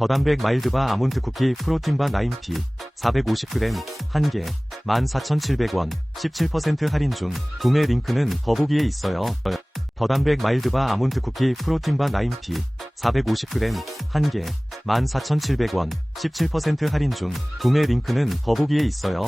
더단백 마일드바 아몬드 쿠키 프로틴바 9P 450g 1개 14,700원 17% 할인 중 구매 링크는 더보기에 있어요. 더단백 마일드바 아몬드 쿠키 프로틴바 9P 450g 1개 14,700원 17% 할인 중 구매 링크는 더보기에 있어요.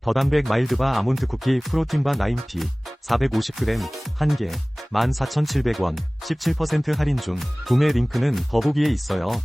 더단백 마일드바 아몬드 쿠키 프로틴바 9P 450g 1개 14,700원 17% 할인 중 구매 링크는 더보기에 있어요.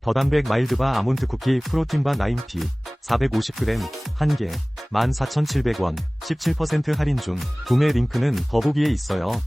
더단백 마일드바 아몬드 쿠키 프로틴바 9P 450g 1개 14,700원 17% 할인 중 구매 링크는 더보기에 있어요.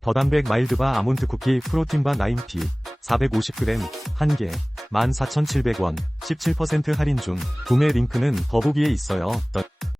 더단백 마일드바 아몬드 쿠키 프로틴바 9P 450g 1개 14,700원 17% 할인 중 구매 링크는 더보기에 있어요.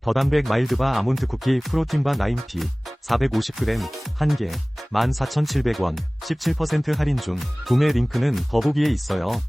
더단백 마일드바 아몬드 쿠키 프로틴바 9P 450g 1개 14,700원 17% 할인 중 구매 링크는 더보기에 있어요.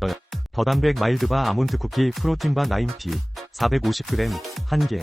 더단백 마일드바 아몬드 쿠키 프로틴바 9P 450g 1개